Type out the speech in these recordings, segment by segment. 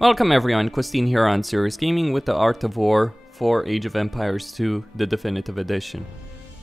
Welcome everyone, Costin here on Serious Gaming with the Art of War for Age of Empires 2, the definitive edition.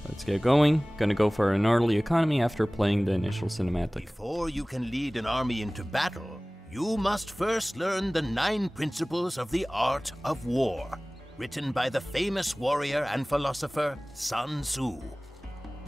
Let's get going. Gonna go for an early economy after playing the initial cinematic. Before you can lead an army into battle, you must first learn the nine principles of the art of war, written by the famous warrior and philosopher Sun Tzu.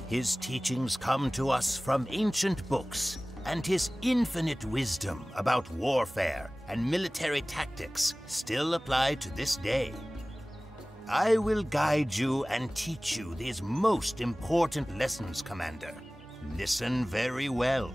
His teachings come to us from ancient books, and his infinite wisdom about warfare and military tactics still apply to this day. I will guide you and teach you these most important lessons, Commander. Listen very well.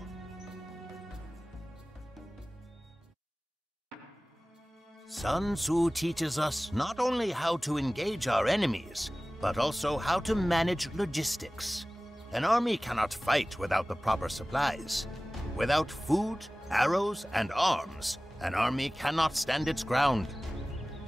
Sun Tzu teaches us not only how to engage our enemies, but also how to manage logistics. An army cannot fight without the proper supplies. Without food, arrows, and arms, an army cannot stand its ground.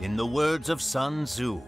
In the words of Sun Tzu,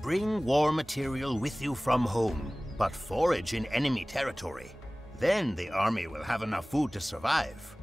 bring war material with you from home, but forage in enemy territory. Then the army will have enough food to survive.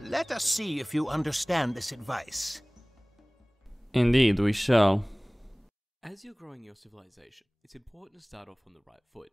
Let us see if you understand this advice. Indeed, we shall. As you're growing your civilization, it's important to start off on the right foot.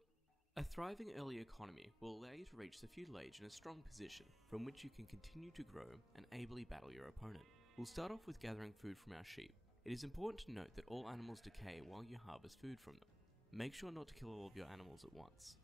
A thriving early economy will allow you to reach the feudal age in a strong position from which you can continue to grow and ably battle your opponent. We'll start off with gathering food from our sheep. It is important to note that all animals decay while you harvest food from them. Make sure not to kill all of your animals at once.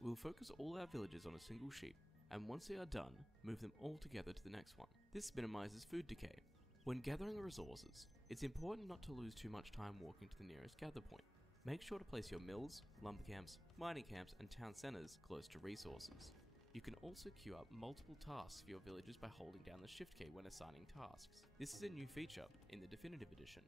We'll focus all our villages on a single sheep, and once they are done, move them all together to the next one. This minimizes food decay. When gathering resources, it's important not to lose too much time walking to the nearest gather point. Make sure to place your mills, lumber camps, mining camps, and town centers close to resources. You can also queue up multiple tasks for your villagers by holding down the shift key when assigning tasks. This is a new feature in the definitive edition.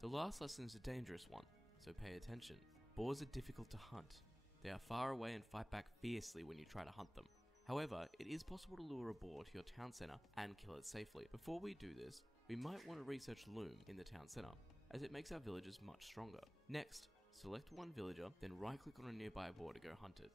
The last lesson is a dangerous one, so pay attention. Boars are difficult to hunt. They are far away and fight back fiercely when you try to hunt them. However, it is possible to lure a boar to your town center and kill it safely. Before we do this, we might want to research loom in the town center, as it makes our villagers much stronger. Next, Select one villager, then right click on a nearby boar to go hunt it.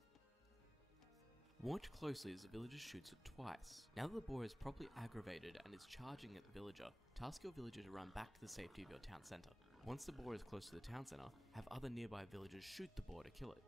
Watch closely as the villager shoots it twice. Now that the boar is properly aggravated and is charging at the villager, task your villager to run back to the safety of your town center. Once the boar is close to the town center, have other nearby villagers shoot the boar to kill it.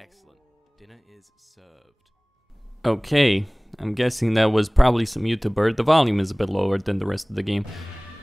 Excellent. Dinner is served. Okay, I'm guessing that was probably some YouTuber. The volume is a bit lower than the rest of the game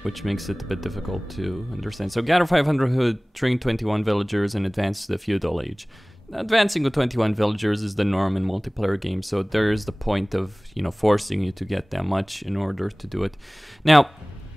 which makes it a bit difficult to understand. So gather 500 hood, train 21 villagers, and advance to the feudal age. Advancing with 21 villagers is the norm in multiplayer games, so there is the point of, you know, forcing you to get that much in order to do it. Now,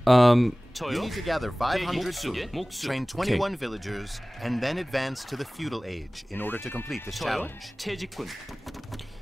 um, you need to gather 500 food, train 21 okay. villagers, and then advance to the feudal age in order to complete this challenge.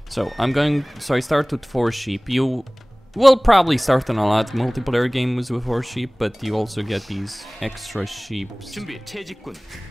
So I'm going. So I start with four sheep. You We'll probably start on a lot multiplayer games with horse sheep, but you also get these extra sheep.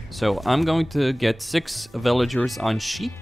So I'm going to get six villagers on sheep.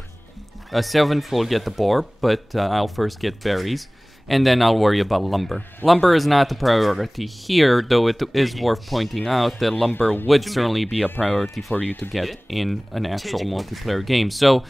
A seventh will get the boar, but uh, I'll first get berries. And then I'll worry about lumber. Lumber is not the priority here, though it is worth pointing out that lumber would certainly be a priority for you to get in an actual multiplayer game. So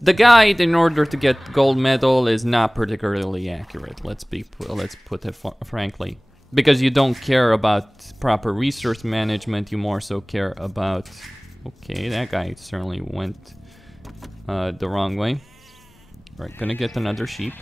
the guide, in order to get gold medal, is not particularly accurate. Let's be let's put it frankly, because you don't care about proper resource management. You more so care about. Okay, that guy certainly went uh, the wrong way. Right, gonna get another sheep.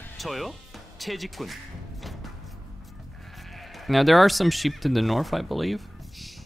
Now there are some sheep to the north, I believe.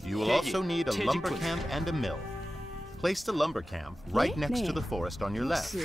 You will also need a lumber camp and a mill. Place the lumber camp right next to the forest on your left,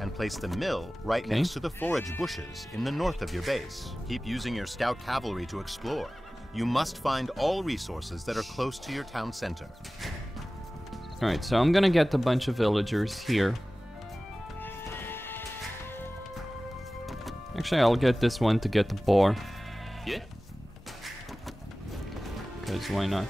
and place the mill right okay. next to the forage bushes in the north of your base. Keep using your scout cavalry to explore. You must find all resources that are close to your town center. Alright, so I'm gonna get a bunch of villagers here. Actually, I'll get this one to get the boar. Yeah? Because why not?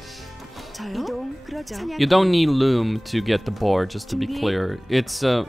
You don't need loom to get the boar, just to be clear. It's uh,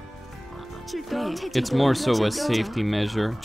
it's more so a safety measure.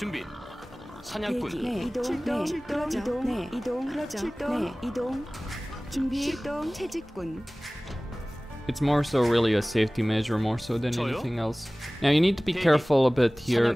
It's more so really a safety measure more so than anything else. Now you need to be careful a bit here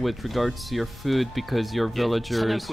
with regards to your food because your villagers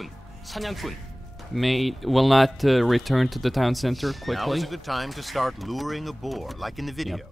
may will not uh, return to the town center Now quickly. is a good time to start luring a boar, like in the video.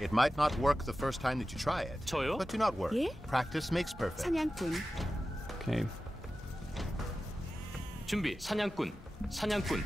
It might not work the first time that you try it, 저요? but do not worry. 예? Practice makes perfect. 사냥꾼 Okay. 준비. 사냥꾼. 사냥꾼.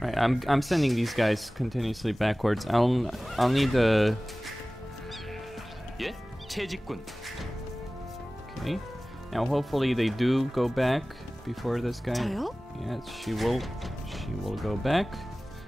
Right, I'm I'm sending these guys continuously backwards. I'll I'll need a 예? 채집꾼. okay. Now hopefully they do go back before this guy. 저요? Yeah, she will she will go back.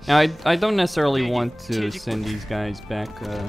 Now I I don't necessarily Hey, want to Chichi- send these guys back uh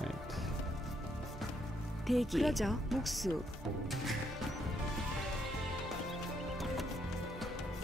Right. 대기 그러죠 목수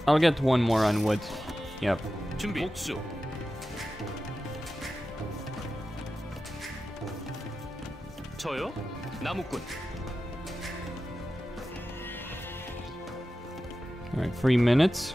I'll get one more on wood. Yep. 준비. 목수. 저요? 나무꾼. Alright, three minutes.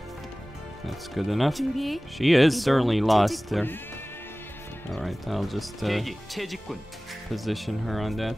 That's good enough. 준비 She is 이동, certainly lost there. 채집꾼. Alright, I'll just uh, 대기. 채집꾼. position her on that.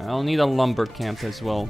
I'll need a lumber camp as well.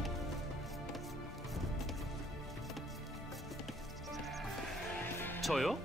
저요?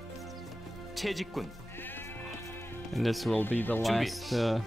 채집꾼. And this will be the 준비. last uh,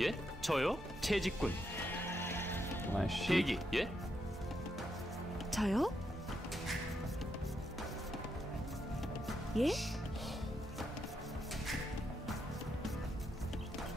예? 저요? sheep. 대기. 예? 저요? 예?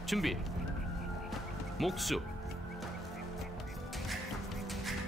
준비. 목수.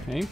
Okay.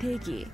대기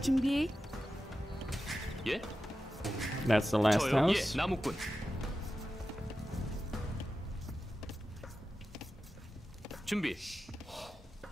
준비 예? That's the last 저요? 예. house. 나무꾼. 준비.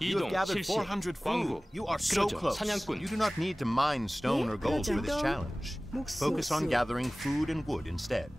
You have 이동. gathered 실시. 400 food. 광고. You are so 그러죠. close. 사냥꾼. You do not need to mine stone 예? or gold for this 그러죠. challenge. 목수, Focus on 목수. gathering food and wood instead.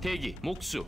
대기. 목수.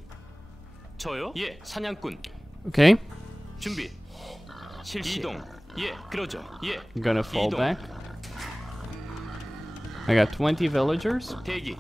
저요? 예. 사냥꾼. Okay. 준비. 실시. 이동. 예. 그러죠. 예. I'm gonna fall 이동. back. I got 20 villagers. 대기.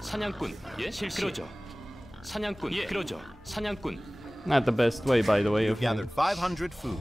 사냥꾼. 예. 실시. 그러죠. 사냥꾼. 예. 그러죠. 사냥꾼. Not the best way, by the way. You've Of gathered 500 food.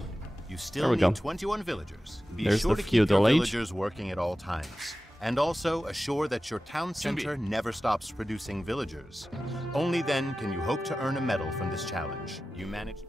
You There still we need go. 21 villagers. Be There's sure the to keep your feudal age. villagers working at all times. And also assure that your town 준비. center never stops producing villagers. Only then can you hope to earn a medal from this challenge. You manage.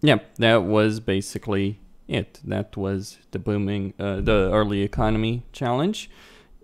Yeah, that was basically it. That was the booming, uh, the early economy challenge.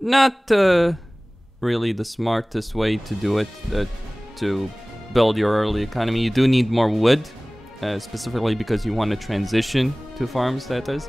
Not uh, really the smartest way to do it uh, to build your early economy. You do need more wood, uh, specifically because you want to transition to farms. That is,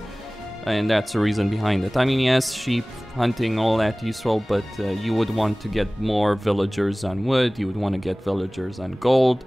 and that's the reason behind it. I mean, yes, sheep hunting, all that useful, but uh, you would want to get more villagers on wood. You would want to get villagers on gold.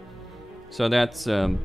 So that's um,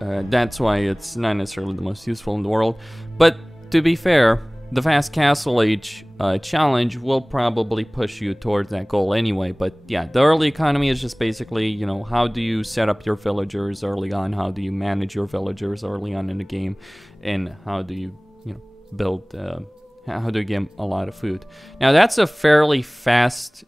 uh, that's why it's not necessarily the most useful in the world. But to be fair, the Fast Castle Age uh, challenge will probably push you towards that goal anyway. But yeah, the early economy is just basically, you know, how do you set up your villagers early on? How do you manage your villagers early on in the game? And how do you, you know, build, uh, how do you get a lot of food? Now, that's a fairly fast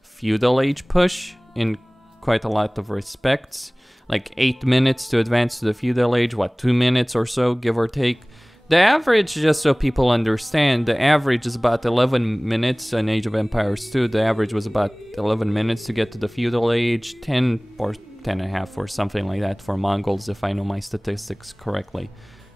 feudal age push in quite a lot of respects. Like eight minutes to advance to the feudal age, what, two minutes or so, give or take. The average, just so people understand, the average is about 11 minutes in Age of Empires 2. The average was about 11 minutes to get to the feudal age, 10 or 10 and a half or something like that for Mongols, if I know my statistics correctly.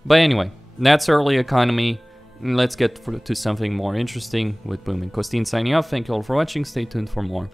But anyway, that's early economy. Let's get to something more interesting with Booming Costin signing off. Thank you all for watching. Stay tuned for more.